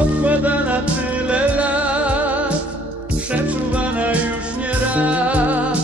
Odkładana tyle lat. Przeczuwana już nie raz.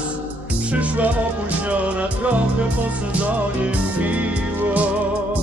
Przyszła opóźniona trochę po sezonie miłość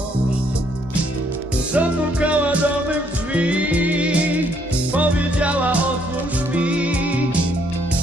Zapukała do mych drzwi. Powiedziała otwórz mi.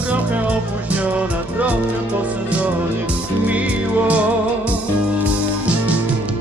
Trochę opóźniona, trochę po sezonie miłość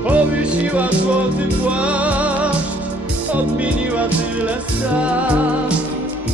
Powiesiła złoty płaszcz Odmieniła tyle strat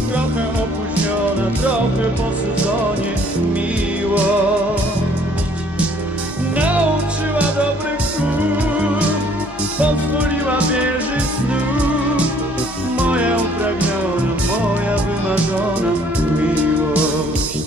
Trochę opóźniona, trochę po sezonie miłość. Nauczyła dobrych słów Pozwoliła wierzyć snów Moja upragniona, moja wymarzona miłość.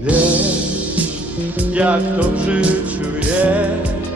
Wiesz, jak to w życiu jest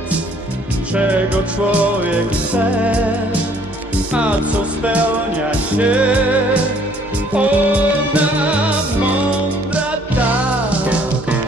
Czego człowiek chce A co spełnia się. Ona mądra tak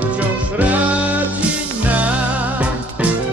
Wciąż radzi nam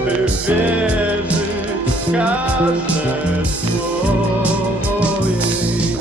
By wierzyć w każde słowo jej.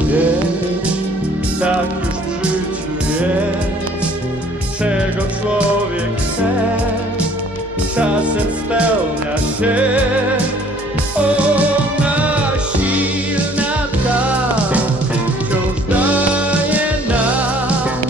Wiesz, tak Czasem spełnia się Ona silna tak Wciąż daje nam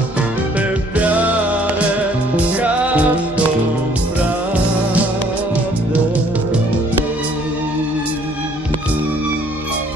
Tę wiarę każdą prawdę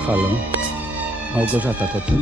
Halo? Małgorzata, to ty?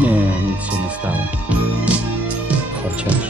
Nie, nic się nie stało. Chociaż...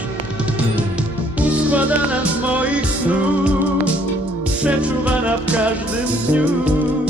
Przeczuwana w każdym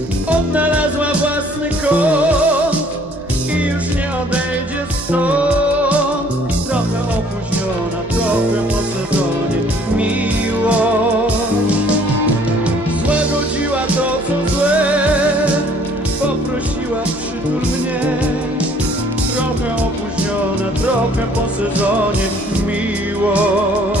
trochę po sezonie Miłość.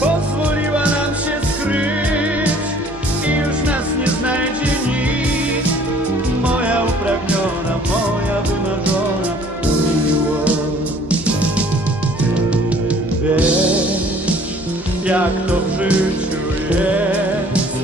Pozwoliła nam się skryć I już nas nie znajdzie nikt. Moja upragniona, moja wymarzona miłość. Wiesz, jak to w życiu jest,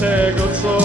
czego człowiek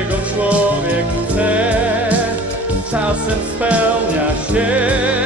czego człowiek chce, czasem spełnia się.